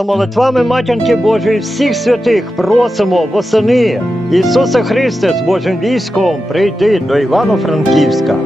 Молитвами Матінки Божої всіх святих просимо восени Ісуса Христа з Божим військом прийти до Івано-Франківська.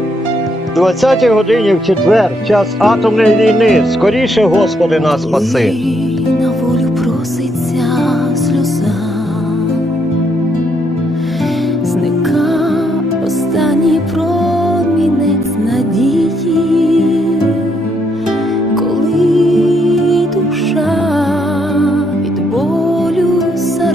20 годині в четвер, час атомної війни, скоріше Господи нас спаси.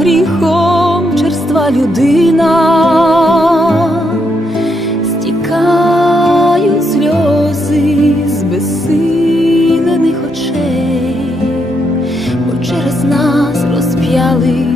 Гріхом черства людина. Стікають сльози з безсилених очей, бо через нас розп'яли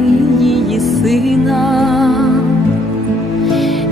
її сина,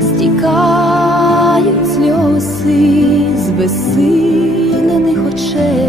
стікають сльози з безсилених очей,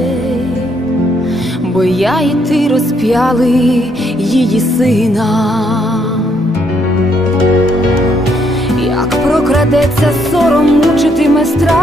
бо я і ти розп'яли її сина. Як прокрадеться сором, мучитиме страх,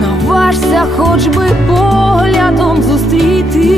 наважся хоч би поглядом зустріти,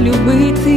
любити.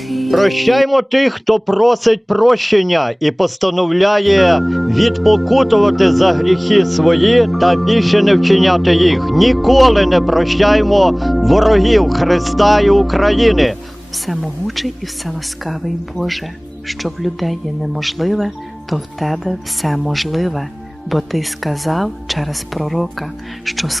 Прощаймо тих, хто просить прощення і постановляє відпокутувати за гріхи свої та більше не вчиняти їх. Ніколи не прощаймо ворогів Христа і України. Всемогучий і вселаскавий Боже, що в людей є неможливе, то в тебе все можливе, бо ти сказав через пророка, що з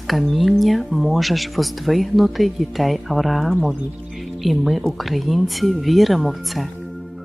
каміння можеш воздвигнути дітей Авраамові, і ми, українці, віримо в це.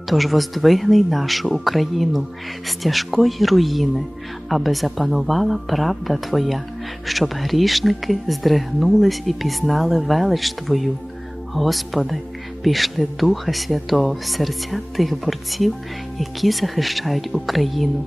Тож воздвигни нашу Україну з тяжкої руїни, аби запанувала правда Твоя, щоб грішники здригнулись і пізнали велич Твою. Господи, пішли Духа Святого в серця тих борців, які захищають Україну,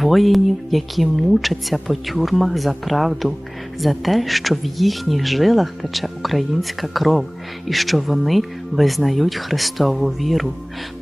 воїнів, які мучаться по тюрмах за правду, за те, що в їхніх жилах тече українська кров і що вони визнають Христову віру.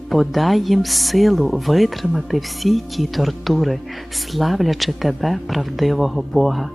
Подай їм силу витримати всі ті тортури, славлячи тебе, правдивого Бога,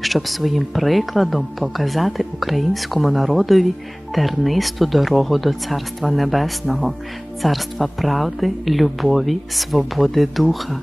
щоб своїм прикладом показати українському народові тернисту дорогу до Царства Небесного, царства правди, любові, свободи духа.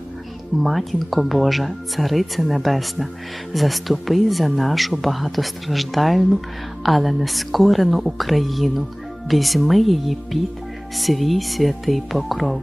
Матінко Божа, Царице Небесна, заступи за нашу багатостраждальну, але нескорену Україну, візьми її під свій святий покров.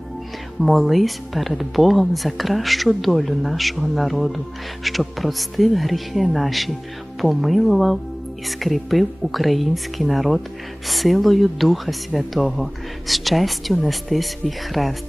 Молись перед Богом за кращу долю нашого народу, щоб простив гріхи наші, помилував і скріпив український народ силою Духа Святого, з честю нести свій хрест,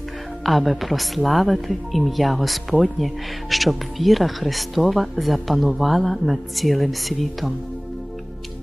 аби прославити ім'я Господнє, щоб віра Христова запанувала над цілим світом.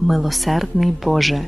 Милосердний Боже,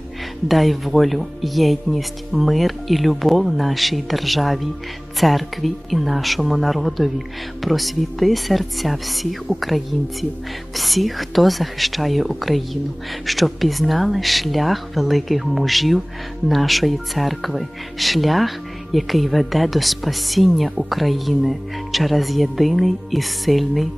дай волю, єдність, мир і любов нашій державі, церкві і нашому народові, просвіти серця всіх українців, всіх, хто захищає Україну, щоб пізнали шлях великих мужів нашої церкви, шлях, який веде до спасіння України через єдиний і сильний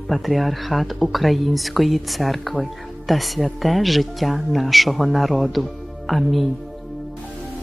патріархат Української церкви та святе життя нашого народу. Амінь.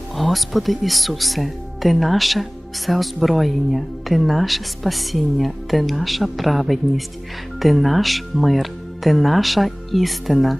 Господи Ісусе, Ти наше всеозброєння, Ти наше спасіння, Ти наша праведність, Ти наш мир, Ти наша істина,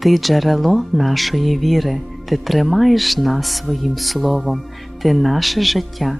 Ти джерело нашої віри, Ти тримаєш нас своїм словом, Ти наше життя.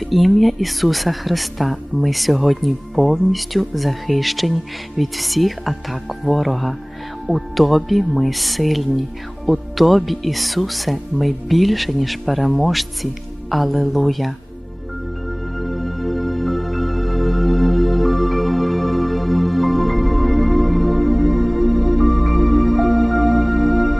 В ім'я Ісуса Христа ми сьогодні повністю захищені від всіх атак ворога. У Тобі ми сильні, у Тобі, Ісусе, ми більше, ніж переможці. Алилуя!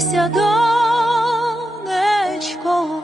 Прокидайся, донечко,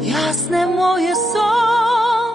ясне моє сонечко,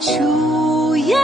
чуєш,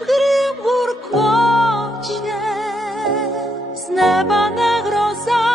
грім гуркоче, з неба не гроза,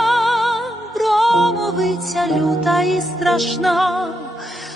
громовиця люта і страшна,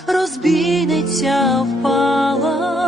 розбійниця впала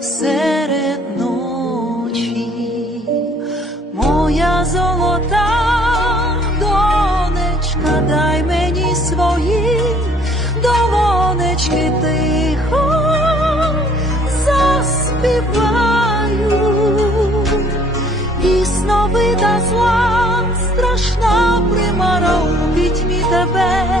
і зла, страшна примара у пітьмі тебе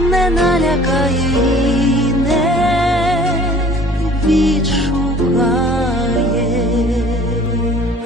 не налякає і не відшукає.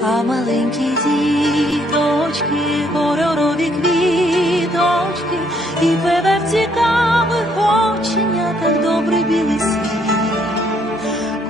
А маленькі діточки, кольорові квіточки, і певе в цікавих оченятах добрий білий світ.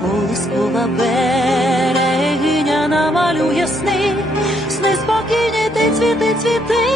Колискова берегиня намалює сни, сни спокійні ти цвіти, цвіти,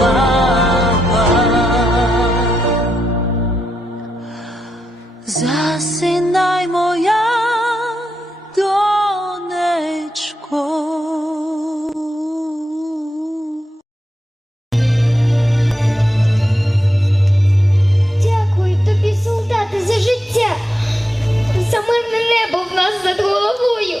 мирне небо в нас над головою.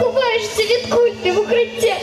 Ховаєшся від культи в укриття,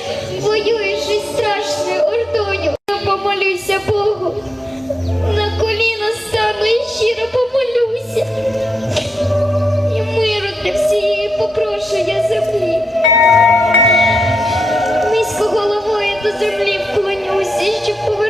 воюєш із страшною ордою. Я помолюся Богу, на коліна стану і щиро помолюся. І миру для всієї попрошу я землі. Низько головою до землі вклонюся, щоб повернулись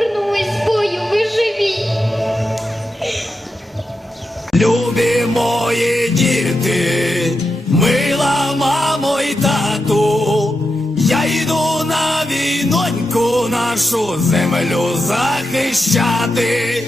землю захищати.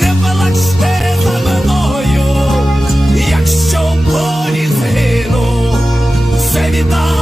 Не плачте за мною, якщо в полі згину, все віддам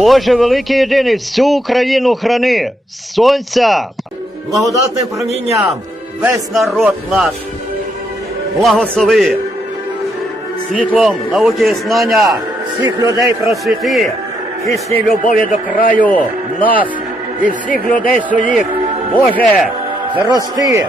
Боже великий єдиний, всю Україну храни, сонця, благодатним промінням весь народ наш. Благослови світлом науки і знання всіх людей просвіти, чесній любові до краю нас і всіх людей своїх. Боже, зрости,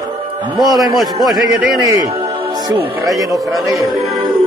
молимось, Боже єдиний, всю Україну храни,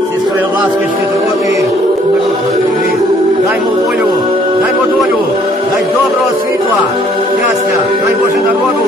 всі свої ласки, щедроти, благослови. Даймо волю, даймо долю, дай доброго світла, щастя, дай Боже народу,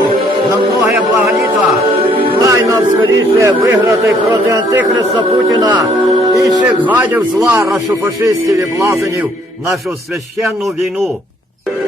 на многое благоліта. Дай нам скоріше виграти проти Антихриста Путіна, інших гадів зла, рашофашистів і блазенів нашу священну війну.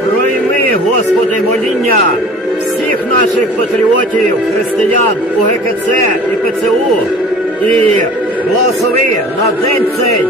Пройми, Господи, моління всіх наших патріотів, християн УГКЦ і ПЦУ і благослови на день цей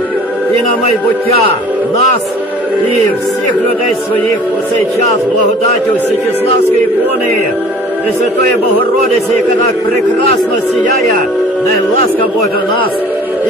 і на майбуття нас і всіх людей своїх у цей час благодаттю Січеславської ікони Пресвятої Богородиці, яка так прекрасно сіяє, дай ласка Божа нас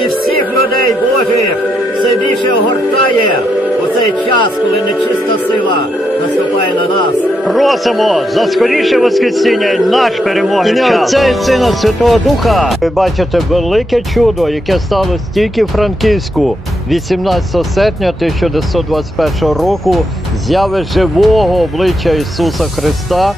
і всіх людей Божих все більше огортає у цей час, коли нечиста сила наступає на нас. Просимо за скоріше воскресіння і наш перемоги. Ім'я Отця і Сина Святого Духа. Ви бачите велике чудо, яке сталося тільки в Франківську 18 серпня 1921 року. Зяви живого обличчя Ісуса Христа,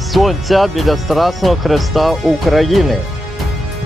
Сонця біля Страсного Христа України.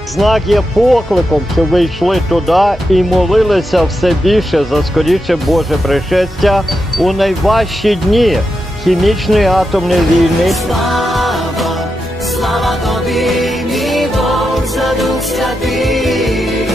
Знак є покликом, щоб ви йшли туди і молилися все більше за скоріше Боже пришестя у найважчі дні хімічної атомної війни. Слава, слава тобі, мій Бог, за дух святий.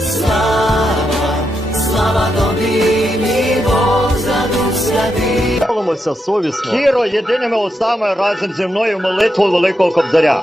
Слава, слава тобі, мій Бог, за дух святий. Молимося совісно. Щиро єдиними устами разом зі мною молитву Великого Кобзаря.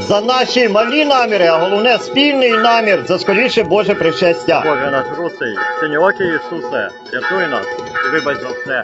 За наші малі наміри, а головне спільний намір за скоріше Боже пришестя. Боже наш русий, синьоокий Ісусе, рятуй нас і вибач за все.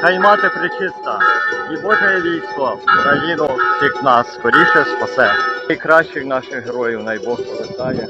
Хай мати причиста і Боже військо, країну всіх нас скоріше спасе. Найкращих наших героїв най Бог повертає,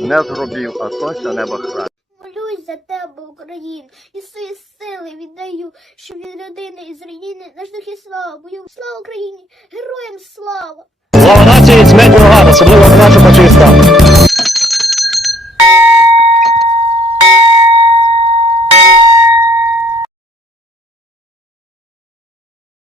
не з гробів, а сонця неба храни. Молюсь за тебе, Україну, і свої сили віддаю, що від людини із руїни наш дух і слава бою. Слава Україні! Героям слава! Слава нації, смерть ворогам, особливо наша почиста.